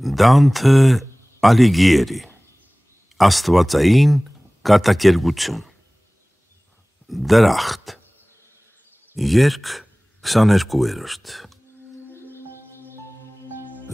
Դանթե Ալիգիերի Աստվածային կատակերգություն Դրախտ Երկ 22-րդ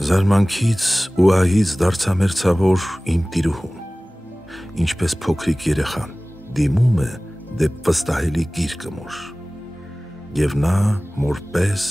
Զարմանքից ու ահից դարձա մերցավոր իմ տիրուհուն, ինչպես փոքրիկ երեխան դիմում է դեպ վստահելի գիրկը մոր, և նա մորպես,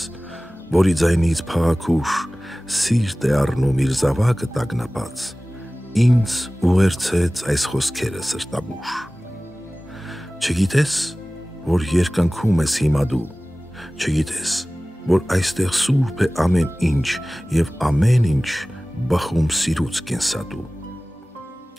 որի ձայնից փաղաքուշ սիրտ է առնում իր զավակը տագնապած, ինձ ուղերձեց այս խոսքերը սրտաբուժ. Չգիտես, որ երկնքում ես հիմա դու, չգիտես, որ այստեղ սուրբ է ամեն ինչ և ամեն ինչ բխում սիրուց կենսատու։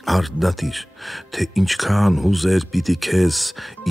Արդ դատիր, թե ինչքան հուզեր պիտի քեզ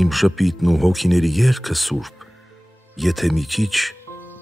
իմ շպիտն ու հոգիների երգը սուրբ, եթե մի քիչ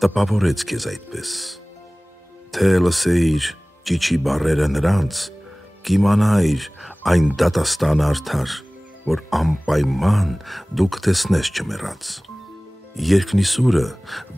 տպավորեց քեզ այդպես թե լսեիր ճիչի բառերը նրանց, կիմանայիր այն դատաստանը արդար, որ անպայման դու կտեսնես չմեռած։ Երկնիսուրը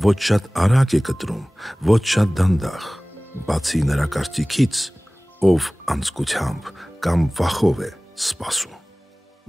ոչ շատ արագ է կտրում, ոչ շատ դանդաղ, բացի նրա կարծիքից, ով անձկությամբ կամ վախով է սպասում։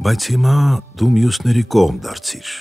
Բայց հիմա դու մյուսների կողմ դարձիր,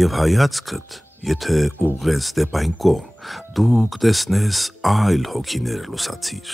և հայացքդ եթե ուղղես դեպ այն կողմ, դու կտեսնես այլ հոգիներ լուսացիր։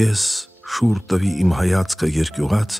Ես շուռ տվի իմ հայացքը երկյուղած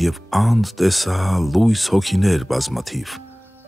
և անդ տեսա լույս հոգիներ բազմաթիվ,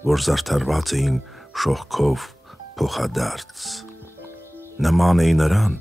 որ զարդարված էին շողքով փոխադարձ։ Նման էի նրան,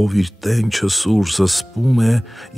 ով իր տենչը սուր զսպում է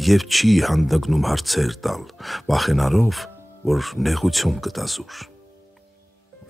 և չի հանդգնում հարցեր տալ, վախենալով, որ նեղություն կտա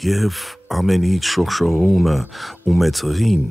և ամենից շողշողունը ու մեծ ըղին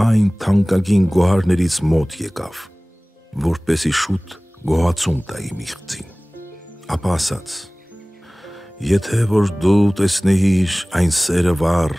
այն թանկագին գոհարներից մոտ եկավ, որպեսի շուտ գոհացում տա իմ իղձին, ապա ասաց. «Եթե որ դու տեսնեիր այն սերը վառ,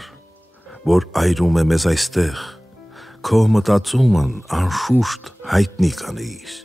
որ այրում է մեզ այստեղ, քո մտածումն անշուշտ հայտնի կանեիր,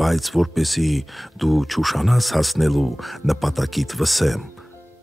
բայց որպեսի դու չուշանաս հասնելու նպատակիդ վսեմ,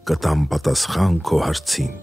կտամ պատասխան քո հարցին,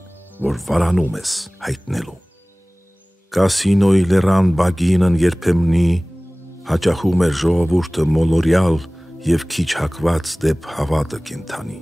որ վարանում ես հայտնելու։ Կասինոյի լեռան բագինն երբեմնի հաճախում էր ժողովուրդը մոլորյալ և քիչ հակված դեպ հավատը կենթանի։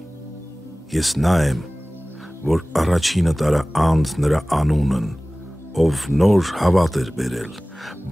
Ես նա եմ, որ առաջինը տարա անձ նրա անունն, ով նոր հավատ էր բերել,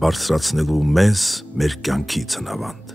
բարձրացնելու մեզ մեր կյանքի ցնավանդ։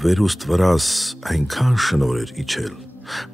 Վերուստ վրաս այնքան շնոր էր իջել,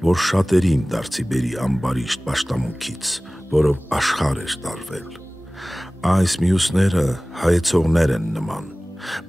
որ շատերին դարձի բերի ամբարիշտ պաշտամունքից, որով աշխարհ էր տարվել։ Այս մյուսները հայեցողներ են նման,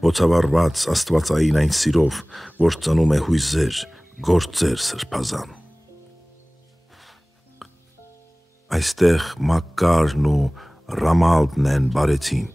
բոցավառված աստվածային այն սիրով, որ ծնում է հույզեր, գործեր սրբազան։ Այստեղ Մակկարն ու Ռամալդն են բարեցին,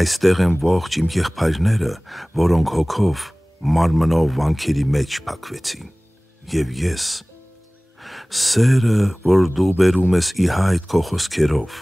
այստեղ են ողջ իմ եղբայրները, որոնք հոգով, մարմնով վանքերի մեջ փակվեցին, և ես, սերը, որ դու բերում ես ի հայտ քո խոսքերով,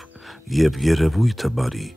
և երևույթը բարի,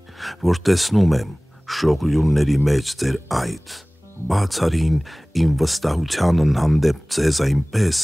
որ տեսնում եմ շողլյունների մեջ ձեր այդ, բաց արին իմ վստահությանն հանդեպ ձեզ այնպես,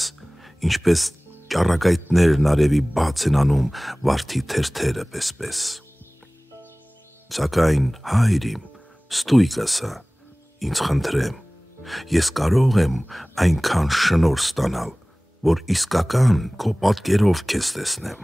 ինչպես ճառագայթներն արևի բաց են անում վարդի թերթերը պես։ Սակայն Հայր իմ, ստույգ ասա, ինձ խնդրեմ, ես կարո՞ղ եմ այնքան շնորհ ստանալ, որ իսկական քո պատկերով քեզ տեսնեմ։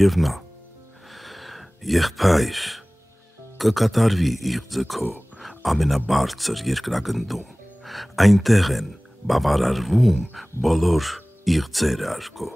Եվ նա. Եղբայր, կկատարվի իղձը քո ամենաբարձր երկրագնդում, այնտեղ են բավարարվում բոլոր իղձերը արկո։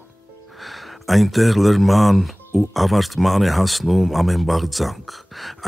Այնտեղ լրման ու ավարտման է հասնում ամեն բաղձանք,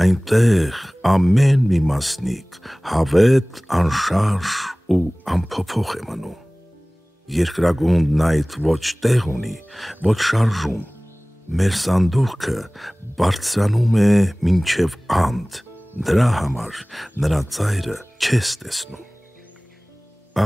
այնտեղ ամեն մի մասնիկ հավետ, անշարժ ու անփոփոխ է մնում։ Երկրագունդն այդ ոչ տեղ ունի, ոչ շարժում, մեր սանդուղքը բարձրանում է մինչև անդ, դրա համար նրա ծայրը չես տեսնում։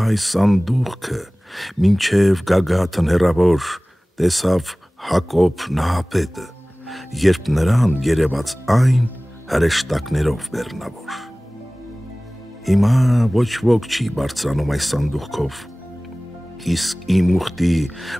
Այս սանդուղքը մինչև գագաթն հեռավոր տեսավ Հակոբ Նահապետը, երբ նրան երևաց այն հրեշտակներով բեռնավոր։ Հիմա ոչ ոք չի բարձրանում այս սանդուղքով, իսկ իմ ուխտի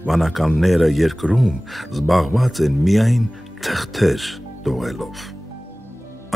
վանականները երկրում զբաղված են միայն թղթեր տողելով։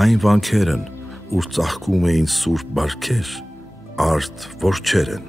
Այն վանքերն, ուր ծաղկում էին սուրբ բարքեր, արդ որջեր են,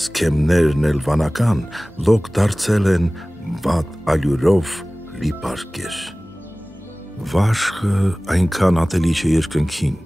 սքեմներն էլ վանական, լոկ դարձել են վատ ալյուրով լի պարկեր։ Վաշխը այնքան ատելի չէ երկնքին,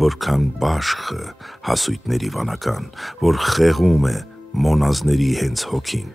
որքան բաշխը հասույթների վանական, որ խեղում է մոնազների հենց հոգին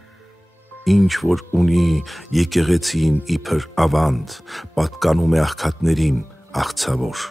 ինչ որ ունի եկեղեցին իբր ավանդ, պատկանում է աղքատներին աղցավոր,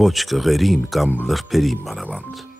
ոչ կղերին կամ լրբերին մանավանդ։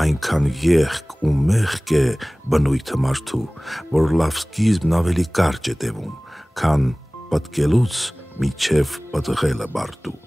Այնքան եղք ու մեղք է բնույթը մարդու, որ լավ սկիզբն ավելի կարճ է տևում, քան պատկելուց միջև պատղելը բարդու։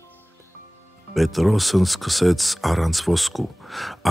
Պետրոսն սկսեց առանց ոսկու,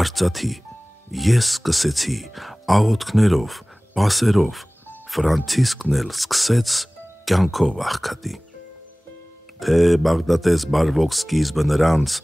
արծաթի, ես սկսեցի աղոթքներով, պասերով, Ֆրանցիսկն էլ սկսեց կյանքով աղքատի։ Թե Բաղդատես բարվոք սկիզբը նրանց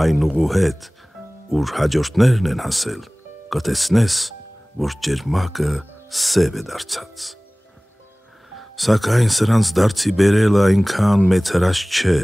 այն ուղու հետ, ուր հաջորդներն են հասել, կտեսնես, որ ջերմակը սև է դարձած։ Սակայն սրանց դարձի բերելը այնքան մեծ հրաշ չէ,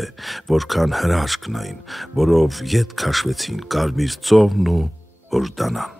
որքան հրաշքն այն, որով յետ քաշվեցին կարմիր ծովն ու Հորդանան։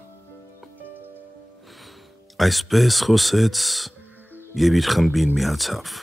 Այսպես խոսեց եւ իր խմբին միացավ։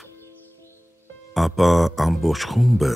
Ապա ամբողջ խումբը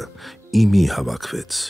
իմի հավաքվեց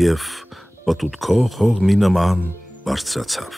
եւ պատուտքող հող մի նման բարձրացավ։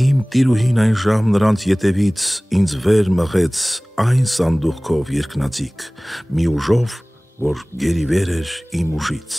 Իմ տիրուհին այն ժամ նրանց ետևից ինձ վեր մղեց այն սանդուղքով երկնածիկ, մի ուժով, որ գերիվեր էր իմ ուժից։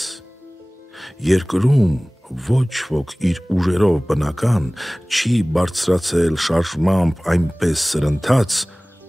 Երկրում ոչ ոք իր ուժերով բնական չի բարձրացել շարժմամբ այնպես սրընթաց,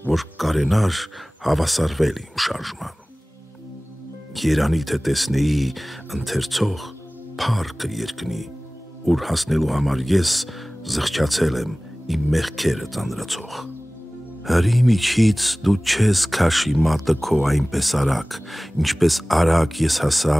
որ կարենար հավասարվել իմ շարժման։ Երանի թե տեսնեի ընթերցող փառքը երկնի, ուր հասնելու համար ես զղջացել եմ իմ մեղքերը ծանրացող։ Հրի միջից դու չես քաշի մատը քո այնպես արագ, ինչպես արագ ես հասա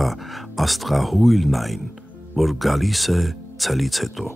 աստղահույլն այն, որ գալիս է ցելից հետո։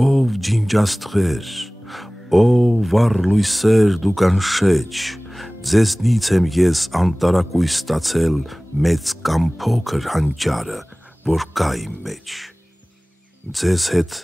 Ով ջինջաստղեր, Ո վառ լույսեր դուք անշեջ, ձեզնից եմ ես անտարակույս ստացել մեծ կամ փոքր հանճարը, որ կա իմ մեջ։ Ձեզ հետ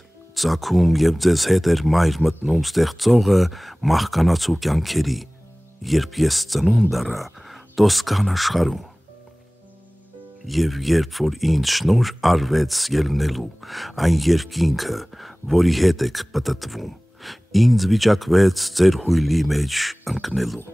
ծակում եւ ձեզ հետ էր մայր մտնում ստեղծողը մահկանացու կյանքերի, երբ ես ծնունդ առա տոսկան աշխարհում։ Եվ երբ որ ինձ շնոր արվեց ելնելու այն երկինքը, որի հետ եք պատտվում, ինձ վիճակվեց ձեր հույլի մեջ ընկնելու։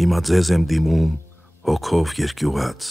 Հիմա ձեզ եմ դիմում հոգով երկյուղած,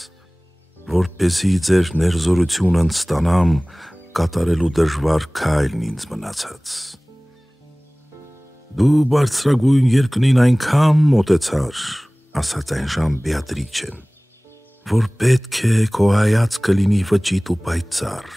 որպեսի ձեր ներզորությունն ստանամ կատարելու դժվար քայլն ինձ մնացած։ Դու բարձրագույն երկնին այնքան մոտեցար, ասաց այն ժամ Բեատրիչեն, որ պետք է քո հայացքը լինի վճիտ ու պայծառ։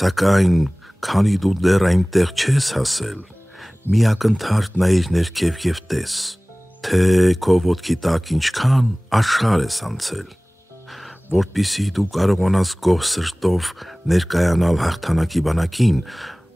Սակայն քանի դու դեռ այնտեղ չես հասել, մի ակնթարթ նայիր ներքև եւ տես, թե քո ոտքի տակ ինչքան աշխար ես անցել, որpիսի դու կարողանաս գոհ սրտով ներկայանալ հաղթանակի բանակին,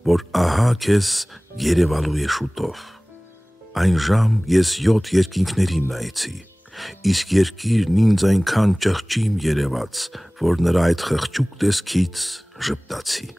որ ահա քեզ երևալու է շուտով։ Այն ժամ ես 7 երկինքներին նայեցի, իսկ երկիրն ինձ այնքան ճղճիմ երևաց, որ նրա այդ խղճուկ տեսքից ժպտացի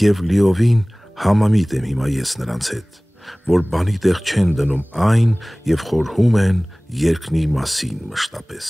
եւ լիովին համամիտ եմ հիմա ես նրանց հետ, որ բանի տեղ չեն դնում այն եւ խորհում են երկնի մասին մշտապես։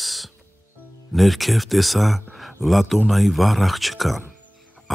Ներքև տեսա Լատոնայի վառ աղջկան,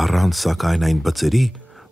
առանց սակայն այն բծերի,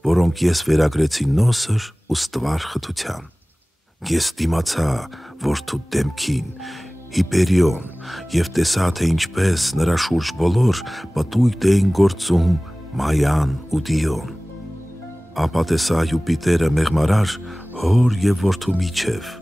որոնք ես վերագրեցի նոսր ու ստվար խտության։ Ես դիմացա որդու դեմքին, Հիպերիոն, եւ տեսա, թե ինչպես նրա շուրջ բոլոր պտույտ էին գործում Մայան ու Դիոն։ Ապա տեսա Յուպիտերը մեղմարար հոր եւ որդու միջև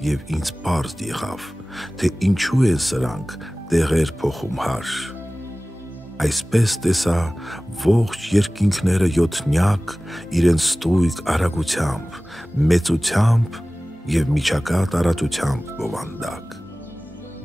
եւ ինձ པարզ եղավ, թե ինչու են սրանք տեղեր փոխում հար։ Այսպես տեսա ողջ երկինքները յոթնյակ իրենց ստույգ արագությամբ, մեծությամբ եւ միջակա տարածությամբ բովանդակ։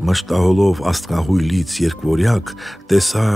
Մշտահոլով աստղահույլից երկվորյակ տեսա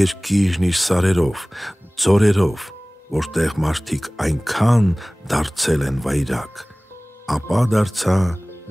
երկիրն իր սարերով, ծորերով, որտեղ մարդիկ այնքան դարձել են վայրակ, ապա դարձա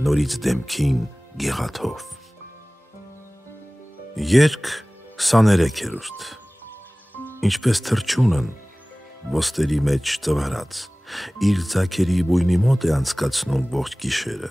նորից դեմքին գեղաթով։ Երկ 23-րդ Ինչպես թրջունն ոստերի մեջ ծվարած իր ցակերի բույնի մոտ է անցկացնում ողջ գիշերը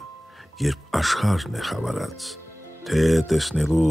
երբ աշխարհն է խավարած թե տեսնելու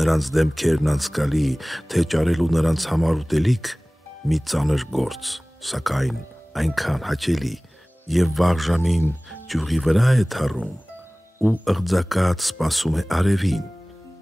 նրանց դեմքերն անցկալի թե ճարելու նրանց համար ուտելիք մի ծանր գործ սակայն այնքան հաճելի եւ վաղ ժամին ճյուղի վրա է թարում ու ըղձակած սպասում է արևին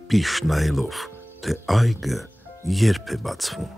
պիշ նայելով, թե այգը երբ է բացվում։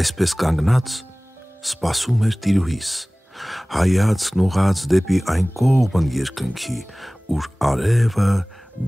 Այսպես կանգնած սպասում էր տիրուհիս, հայացքն ուղած դեպի այն կողմն երկնքի, ուր արևը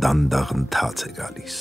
դանդաղնթաց է գալիս։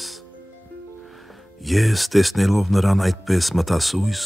Ես տեսնելով նրան այդպես մտասույս,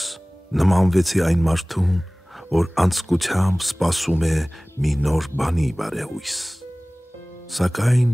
նմանվեցի այն մարդուն, որ անցկությամբ սպասում է մի նոր բանի բարեույս։ Սակայն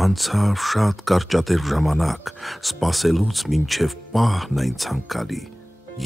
անցավ շատ կարճատև ժամանակ, սпасելուց մինչև պահն այն ցանկալի,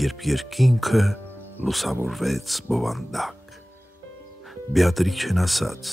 երբ երկինքը լուսավորվեց բովանդակ։ Բեատրիչեն ասաց.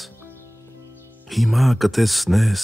Հիմա կտեսնես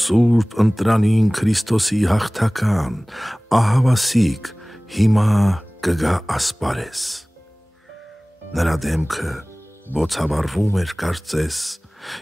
Սուրբ ընտրանին Քրիստոսի հաղթական, ահավասիկ, հիմա կգա ասպարես։ Նրա դեմքը բոցավառվում էր կարծես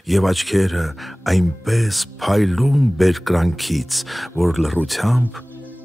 եւ աչքերը այնպես փայլուն բերկրանքից, որ լռությամբ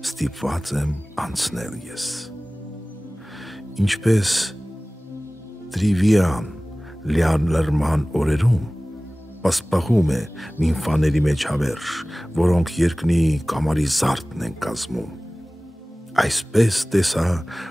ստիպված եմ անցնել ես։ Ինչպես տրիվիան լյան լրման օրերում պասպահում է նիմֆաների մեջ հավերժ, որոնք երկնի կամարի զարդն են կազմում այսպես տեսա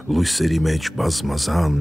լույսերի մեջ բազմազան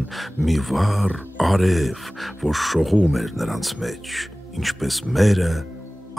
մի վառ արև, որ շողում էր նրանց մեջ, ինչպես մերը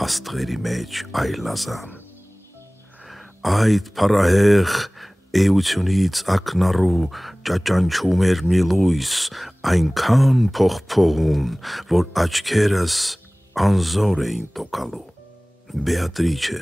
աստղերի մեջ այլազան։ Այդ փառահեղ էությունից ակնառու ճաճանչում էր մի լույս, այնքան փողփողուն, որ աչքերս անզոր էին տոկալու։ Բեատրիչը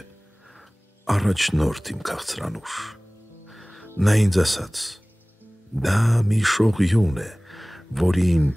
առաջնորդ իմ քաղցրանուշ։ Նա ինձ ասաց. դա մի շողյուն է, որին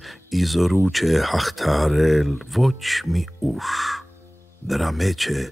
իզորու չէ հաղթահարել ոչ մի ուժ։ Դրա մեջ է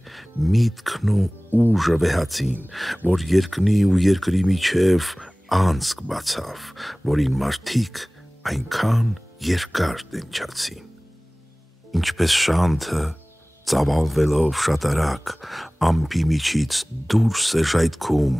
միտքն ու ուժը վեհացին, որ երկնի ու երկրի միջև անցք բացավ, որին մարդիկ այնքան երկար դենչացին։ Ինչպես շանթը ծավալվելով շատարակ ամպի միջից դուրս է ժայթքում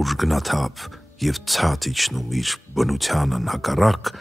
ուժգնաթափ եւ ցած իջնում իր բնությանն հակառակ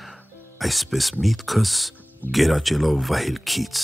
այսպես միտքս գերաճելով վահելքից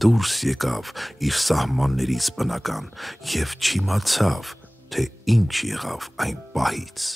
դուրս եկավ իր սահմաններից բնական եւ չիմացավ, թե ինչ եղավ այն պահից։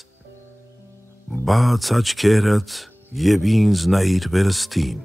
Բաց աչքերդ եւ ինձ նայիր վերստին։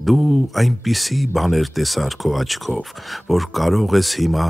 Դու այնպիսի բաներ տեսար քո աչքով, որ կարող ես հիմա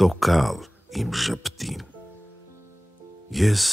տոկալ իմ ժպտին։ Ես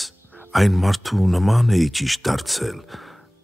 այն մարդու նման էի ճիշտ դարձել,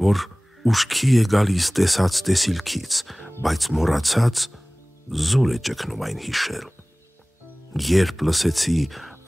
որ ուշքի է գալիս տեսած տեսիլքից, բայց մոռացած զուր է ճկնում այն հիշել։ Երբ լսեցի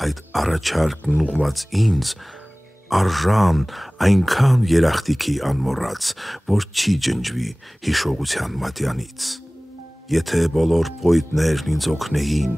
այդ առաջարկն ուղված ինձ, արժան այնքան երախտիկի անմոռաց, որ չի ջնջվի հիշողության մատյանից։ Եթե բոլոր պոյտներն ինձ օգնեին,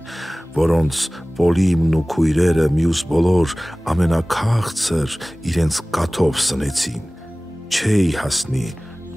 որոնց Պոլիմն ու քույրերը մյուս բոլոր ամենակաղցր իրենց կաթով սնեցին, չէի հասնի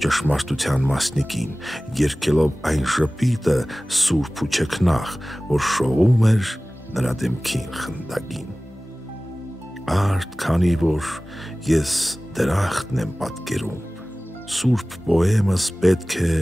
ճշմարտության մասնիկին, երկելով այն ժպիտը սուրբ ու չքնախ, որ շողում էր նրա դեմքին խնդագին։ Արդ քանի որ ես դրախտն եմ պատկերում, սուրբ պոեմս պետք է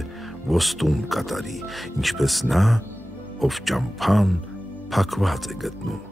ոստում կատարի, ինչպես նա, ով ճամփան փակված է գտնում։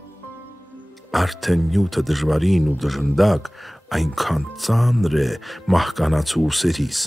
Արդեն նյութը դժվարին ու դժնդակ այնքան ծանր է մահկանացու ուսերիս,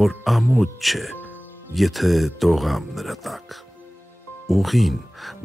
որ ամոթ չէ, եթե դողամ նրա տակ։ Ուղին,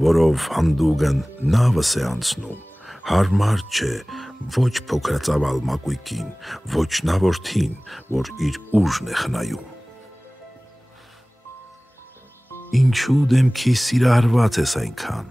որով հանդուգն նավս է անցնում, հարմար չէ ոչ փոքրածավալ մակույկին, ոչ նավորթին, որ իր ուժն է խնայում։ Ինչու դեմքի սիրահարված ես այնքան,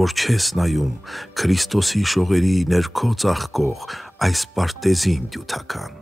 որ չես նայում Քրիստոսի շողերի ներքո ծաղկող այս պարտեզին դյութական։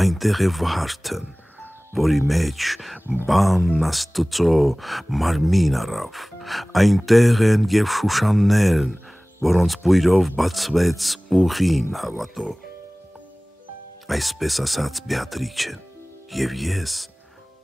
Այնտեղ է վարդն, որի մեջ բանն աստծո մարմին առավ, այնտեղ են եւ շուշաններն, որոնց բույրով բացվեց ուղին հավատո։ Այսպես ասաց Բեատրիչեն, եւ ես,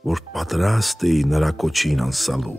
որ պատրաստ էի նրա կոչին անսալու,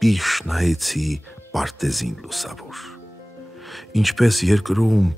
պիշ նայեցի պարտեզին լուսավոր ինչպես երկրում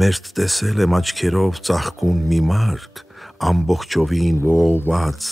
մերթ տեսել եմ աչքերով ծաղկուն մի մարկ, ամբողջովին ողողված,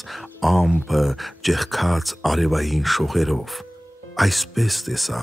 ամպը ճեղքած արևային շողերով, այսպես տեսա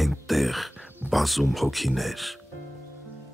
այնտեղ բազում հոգիներ,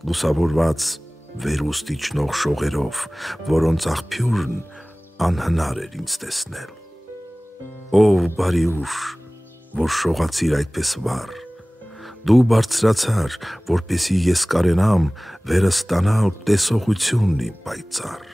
լուսավորված վերուստիչնող շողերով, որոնց աղբյուրն անհնար էր ինձ տեսնել։ Ով բարի ուշ, որ շողացիր այդպես վառ, Դու բարձրացար, որպեսի ես կարենամ վերստանալ տեսողությունն իմ պայծառ։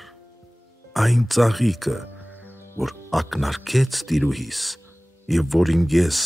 Այն ծաղիկը, որ ակնարկեց տիրուհիս, եւ որին ես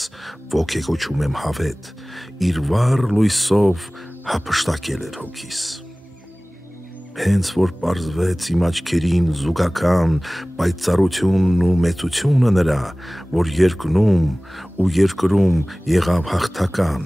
ոգեկոչում եմ հավետ, իր վառ լույսով հապշտակել էր հոգիս։ Հենց որ պարզվեց իմ աչքերին զուգական պայծառությունն ու մեծությունը նրա, որ երկնում ու երկրում եղավ հաղթական,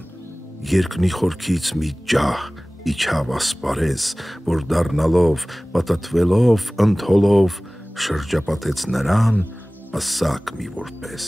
երկնի խորքից մի ջահ իջավ ասպարեզ, որ դառնալով, պատտվելով, ընթոլով շրջապատեց նրան պսակ մի որպես։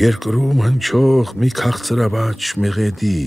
Երկրում հնչող մի քաղցրավաճ մեղեդի,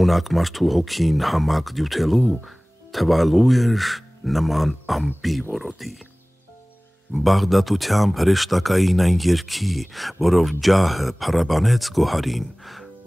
ունակ մարդու հոգին համակ դյութելու, թվալու էր նման ամպի որոտի։ Բաղդատությամբ հրեշտակային այն երկի, որով ջահը փառաբանեց գոհարին,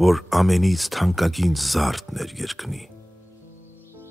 որ ամենից թանկագին զարդն էր երկնի։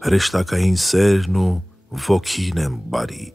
Հրեշտակային սերն ու ոգին եմ բարի,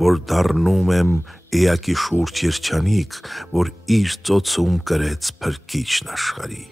որ դառնում եմ էակի շուրջ երջանիկ, որ իր ծոցում կրեց փրկիչն աշխարի։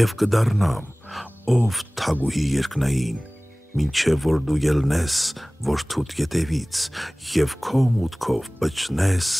Եվ կդառնամ, ով թագուհի երկնային, մինչև որ դու ելնես որդուտ ետևից եւ քո մուտքով բջնես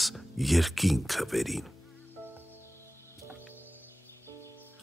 երկինքը վերին։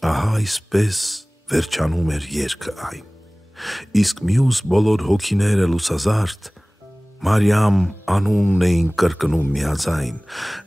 Ահա այսպես վերջանում էր երկը այն։ Իսկ մյուս բոլոր հոգիները լուսազարդ Մարիամ անունն էին կրկնում միաձայն,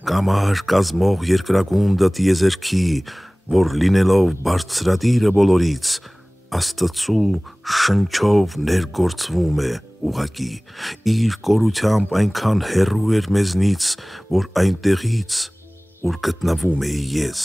կամար կազմող երկրագունդը տիեզերքի, որ լինելով բարձրադիրը բոլորից, աստծու շնչով ներգործվում է ուղակի, իր կորությամբ այնքան հեռու էր մեզնից, որ այնտեղից, ուր գտնվում էի ես,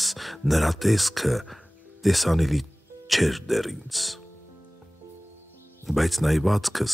նրա տեսքը տեսանելի չէր դեռ ինձ։ Բայց նայվածքս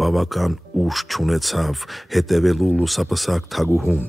բավական ուժ չունեցավ հետևելու լուսապսակ թագուհուն,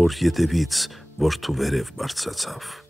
որ ետևից որդու վերև բարձրացավ։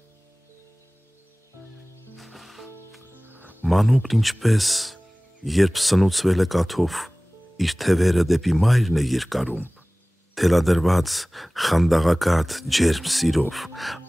Մանուկն ինչպես երբ սնուցվել է կաթով իր թևերը դեպի մայրն է երկարում, թելադրված խանդաղակատ ջերմ սիրով,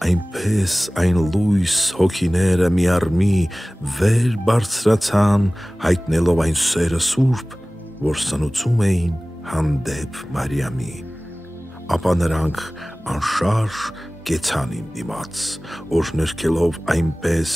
այնպես այն լույս հոգիները միառմի վեր բարձրացան, հայտնելով այն սերը սուրբ, որ սնուցում էին հանդեպ Մարիամի։ Ապա նրանք անշարժ կեցան իմ դիմաց, օրհներկելով այնպես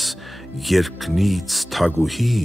երկնից թագուհի,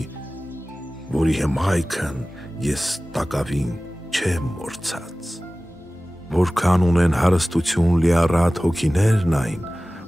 որի հմայքն ես տակավին չեմ մորցած որքան ունեն հարստություն լիառատ հոգիներն այն,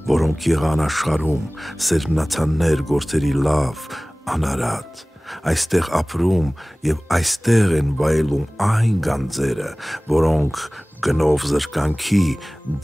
որոնք եղան աշխարում, սերմնացաններ գործերի լավ, անարատ, այստեղ ապրում եւ այստեղ են վայելում այն գանձերը, որոնք գնով զրկանքի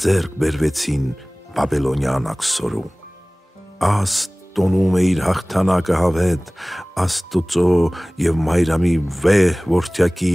ձերկ բերվեցին բաբելոնյան աքսորում։ Աս տոնում է իր հաղթանակը հավետ, աստուծո և մայրամի վեհ որդյակի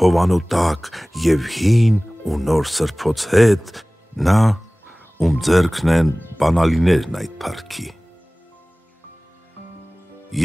հովանուտակ և հին ու նոր սրպոց հետ, նա ում ձերքն են բանալիներն այդ պարքի։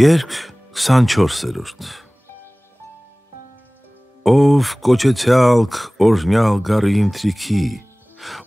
Երկ 24 երորդ Ով կոչեցյալք օրնյալ գարի ինտրիքի,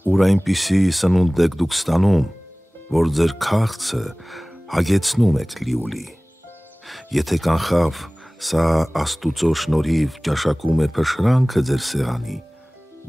ուր այնպիսի սնունդ եք դուք ստանում, որ ձեր քաղցը հագեցնում եք լիուլի։ Եթե կանխավ, սա աստուծո շնորհիվ ճաշակում է փշրանքը ձեր սեղանի,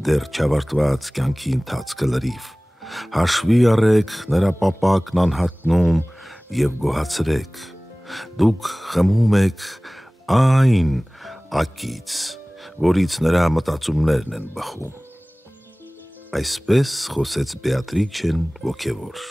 դեռ չավարտված կյանքի ընթացքը լրիվ։ Հաշվի առեք նրա պապակն անհատնում եւ գոհացրեք։ Դուք խմում եք այն ակից, որից նրա մտածումներն են բխում։ Այսպես խոսեց Բեատրիչեն ոգևոր։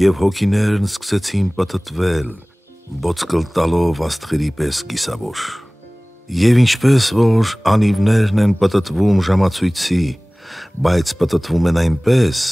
Եվ հոգիներն սկսեցին պատտվել, ոցկլ տալով աստղերի պես գիսավոր։ Եվ ինչպես որ անիվներն են պատտվում ժամացույցի, բայց պատտվում են այնպես,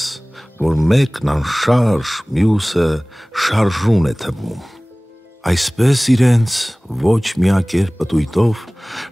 որ մեկն անշարժ, մյուսը շարժուն է թվում Այսպես իրենց ոչ միակեր պտույտով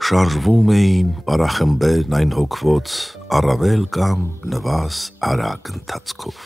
շարժվում էին պարախմբերն այն հոգվոց առավել կամ նվազ արագ ընթացքով։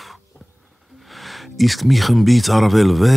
Իսկ մի խմբից առավել վե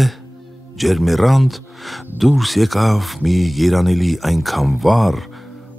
ջերմերանդ դուրս եկավ մի երանելի այնքան վառ,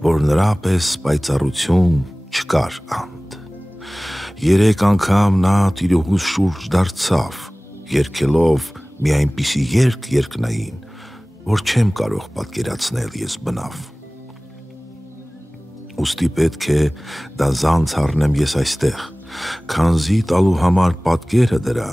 որ նրա պես պայծառություն չկար անդ։ Երեք անգամ նա տիրուհուս շուրջ դարձավ, երկելով մի այնպիսի երկ երկնային, որ չեմ կարող պատկերացնել ես բնավ։ Ոստի պետք է դա զանց առնեմ ես այստեղ, քանզի տալու համար պատկերը դրա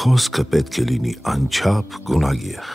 խոսքը պետք է լինի անչափ գունագեղ։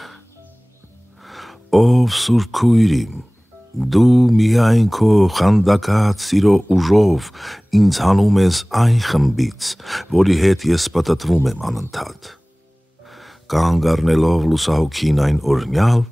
Ով սուրքույրիմ, դու միայն քո խանդակած սիրո ուժով ինձ հանում ես այն խմբից, որի հետ ես պատտվում եմ անընդհատ կանգ առնելով լուսահոգին այն օրնյալ,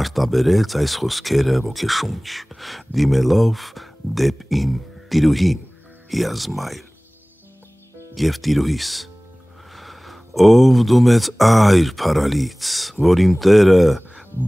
արտաբերեց այս խոսքերը ոգեշունչ, դիմելով դեպ իմ տիրուհին հիազմայլ։ Եվ տիրուհիս, ով դու մեծ այր փարալից, որ իմ տերը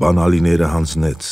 բանալիները հանձնեց,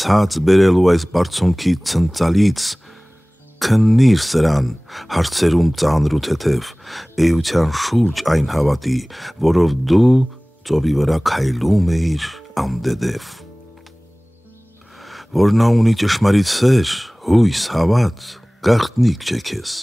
ցած բերելու այս բարձունքի ցնցալից, քննիր սրան հարցերում ծանր ու թեթև, էության շուրջ այն հավատի, որով դու ծովի վրա քայլում էիր անդեդև։ Որ նա ունի ճշմարիտ սեր, հույս, հավատ, գաղտնիք չէ քեզ,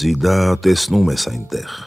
զիդա տեսնում ես այնտեղ,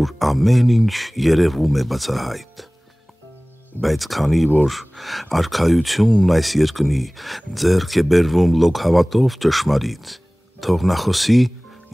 ուր ամեն ինչ երևում է բացահայտ բայց քանի որ արխայությունն այս երկնի ձեռք է բերվում լոկ հավատով ճշմարիտ, թող նա խոսի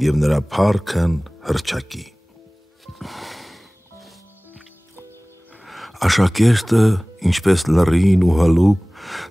եւ նրա փառքն հրճակի։ Աշակերտը, ինչպես լրին ու հալուկ,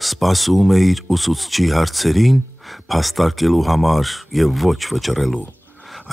սպասում է իր ուսուցչի հարցերին փաստարկելու համար եւ ոչ վճռելու։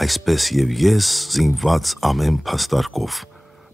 Այսպես եւ ես զինված ամեն փաստարկով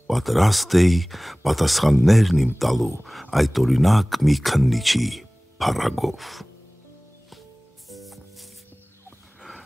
պատրաստ էի պատասխաններն իմ տալու այդ օրինակ մի քննիչի փառագով։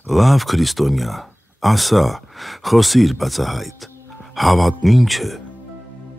Լավ քրիստոնյա, ասա, խոսիր բացահայտ, հավատն ինչ է։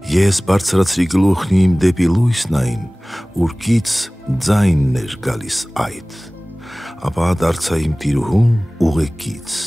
Ես բարձրացրի գլուխն իմ դեպի լույսն այն, ուրկից ձայնն էր գալիս այդ։ Ապա դարձա իմ տիրուհուն ուղեկից։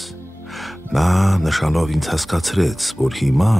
Նա նշանով ինձ հասկացրեց, որ հիմա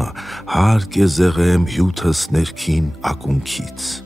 հարկ է զեղեմ հյութս ներքին ակունքից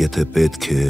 եթե պետք է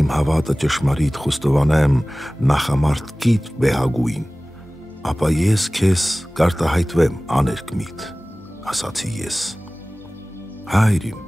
իմ հավատը ճշմարիտ խոստովանեմ նախամարտկիտ բեհագույն, ապա ես քեզ կարտահայտվեմ աներկմիտ, ասացի ես։ Հայրիմ,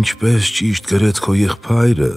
ինչպես ճիշտ գրեց քո եղբայրը,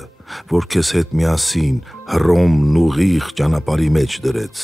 որ քեզ հետ միասին հռոմ նուղիղ ճանապարհի մեջ դրեց,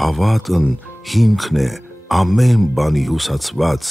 հավատն հիմքն է ամեն բանի հուսացված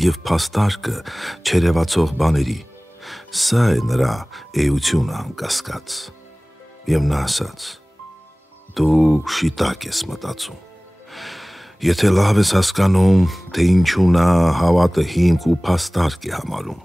եւ փաստարկը չերևացող բաների Սա է նրա էությունը անկասկած։ Եվ նա ասաց. Դու շիտակ ես մտածում։ Եթե լավ ես հասկանում, թե ինչու նա հավատը հիմք ու փաստարկ է համարում։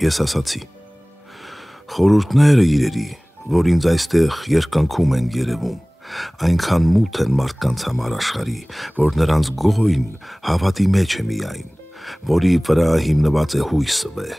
Ես ասացի. Խորուրդները իրերի, որ ինձ այստեղ երկնքում են երևում, այնքան մութ են մարդկանց համար աշխարի, որ նրանց գոյն հավատի մեջ է միայն, որի վրա հիմնված է հույսը վե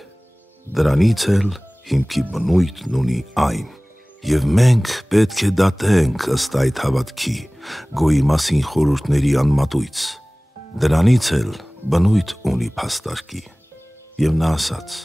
Դրանից էլ հիմքի բնույթն ունի այն։ Եվ մենք պետք է դատենք ըստ այդ հավատքի գոյի մասին խորհուրդների անմատույց։ Դրանից էլ բնույթ ունի փաստարկի։ Եվ նա ասաց.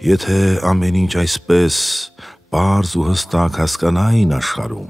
Եթե ամեն ինչ այսպես པարզ ու հստակ հասկանային աշխարհում,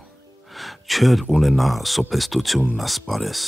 չեր ունենա սոփեստությունն ասպարես։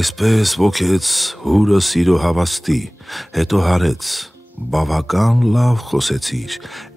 Այսպես ոգեց հուրը սիրո հավաստի, հետո հարեց, բավական լավ խոսեցիր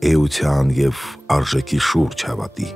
էության եւ արժեքի շուրջ հավատի։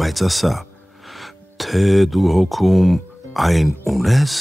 Բայց ասա, թե դու հոգում այն ունես,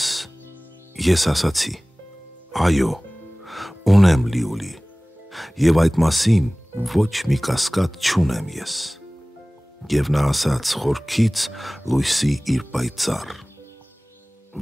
ես ասացի, այո, ունեմ լիուլի, եւ այդ մասին ոչ մի կասկած չունեմ ես։ Եվ նա ասաց խորքից լույսի իր պայծառ։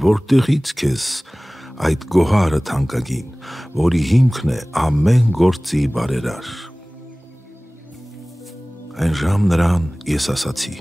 Որտեղից քեզ այդ գոհարը թանկագին, որի հիմքն է ամեն գործի բարերար։ Այն ժամ նրան ես ասացի.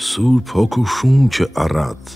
Սուրբ հոգու շունչը առատ,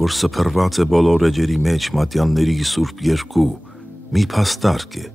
որ սփռված է բոլոր էջերի մեջ մատյանների սուրբ երկու, մի փաստարկ է,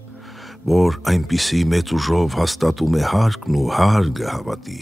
որ այնպիսի մեծ ուժով հաստատում է հարկն ու հարգը հավատի,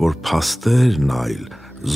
որ փաստերն այլ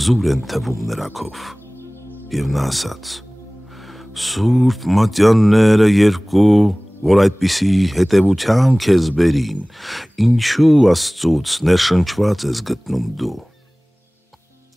զուր են թվում նրանքով։ Եվ նա ասաց. Սուրբ մատյանները երկու, որ այդպիսի հետևության քեզ բերին, ինչու Աստծուց ներշնչված ես գտնում դու։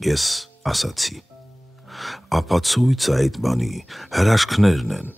Ես ասացի. ապացույց այդ բանի հրաշքներն են,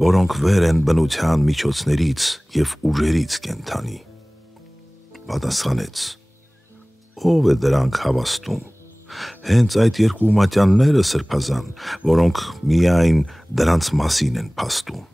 որոնք վեր են բնության միջոցներից եւ ուժերից կենթանի։ Պատասխանեց. Ով է դրանք հավաստում։ Հենց այդ երկու մատյանները սրբազան, որոնք միայն դրանց մասին են փաստում։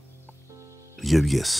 Եվ ես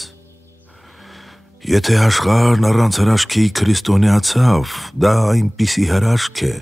Եթե աշխարհն առանց հրաշքի քրիստոնեացավ, դա այնպիսի հրաշք է,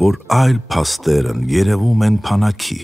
որ այլ փաստերն երևում են փանակի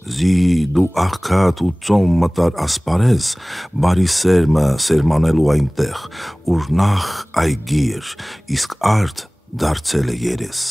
զի դու աղքատ ու ծոմ մտար ասպարեզ, բարի սերմը սերմանելու այնտեղ, ուր նախ այգի էր, իսկ արդ դարձել է երես։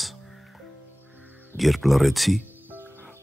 Երբ լռեցի,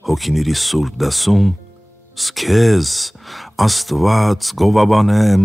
հոգիների սուրբ դասում, սկեզ, աստված գովաբանեմ,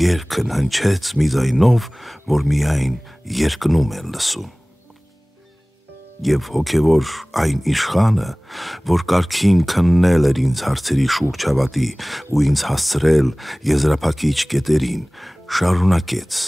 երկն հնչեց մի ձայնով, որ միայն երկնում են լսում եւ հոգեվոր այն իշխանը, որ կարքին քննել էր ինձ հարցերի շուրջ հավատի ու ինձ հասցրել եզրափակիչ կետերին, շարունակեց.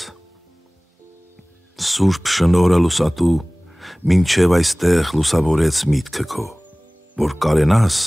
Սուրբ շնորհը լուսատու մինչև այստեղ լուսավորեց միտքը քո, որ կարենաս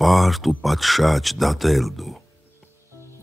պարտ ու պատշաճ դատել դու։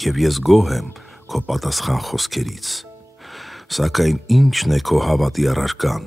Եվ ես գոհ եմ քո պատասխան խոսքերից։ Սակայն ի՞նչն է քո հավատի առարկան,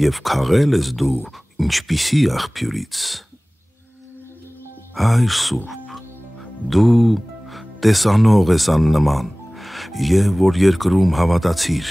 եւ քաղել ես դու ինչպիսի աղբյուրից։ Հայր Սուրբ, դու տեսանող ես աննման, եւ որ երկրում հավատացիր,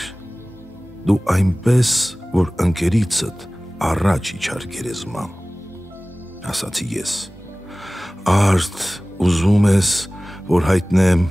դու այնպես, որ ընկերիցդ առաջ իջար գերեզման։ Ասացի ես. Արդ ուզում ես, որ հայտնեմ,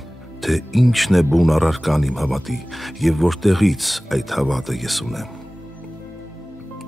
թե ինչն է բուն առարկան իմ հավատի եւ որտեղից այդ հավատը ես ունեմ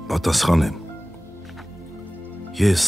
պատասխանեմ։ Ես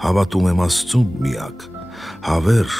հավատում եմ Աստծուն միակ, հավերժ,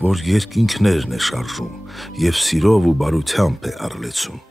որ երկինքներն է շարժում եւ սիրով ու բարությամբ է առլեցում։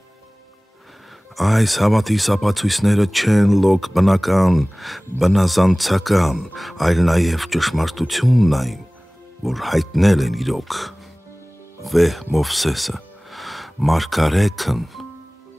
Այս հավատի սապացույցները չեն լոկ բնական, բնազանցական, այլ նաև ճշմարտությունն այն, որ հայտնել են իրոք։ Վեհ Մովսեսը, Մարկարեքն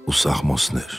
ու Սաղմոսներ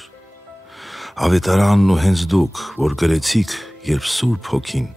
ավետարանն ու հենց դուք, որ գրեցիք, երբ Սուրբ Հոգին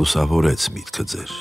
լուսավորեց միտքը ձեր։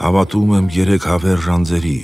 Հավատում եմ երեք հավերժ անձերի,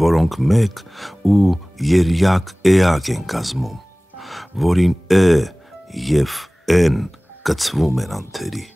որոնք մեկ ու երյակ էակ են կազմում, որին է եւ են կծվում են անթերի։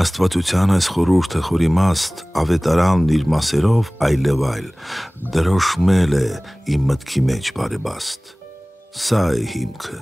Աստվածության այս խորուրդը խորիմաստ ավետարանն իր մասերով այլևայլ դրոշմել է իմ մտքի մեջ բարեբաստ Սա է հիմքը։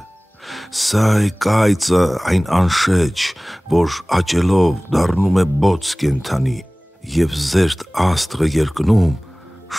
Սա է կայծը այն անշեջ, որ աճելով դառնում է բոց կենթանի եւ զերտ աստղը երկնում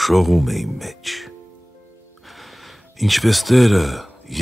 շողում է իմ մեջ։ Ինչպես Տերը,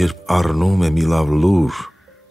երբ առնում է մի լավ լուր,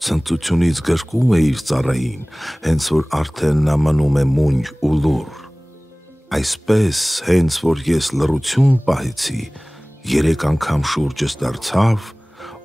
ցնծությունից գրկում է իր ծառային, հենց որ արդեն նա մնում է մունջ ու լուր։ Այսպես, հենց որ ես լրություն պահեցի, երեք անգամ շուրջս դարձավ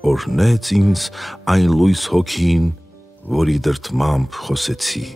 օրհնեց ինձ այն լույս հոգին, որի դրտմամբ խոսեցի,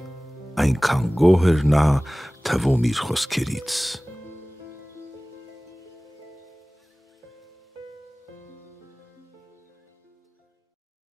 այնքան գոհ էր նա թվում իր խոսքերից։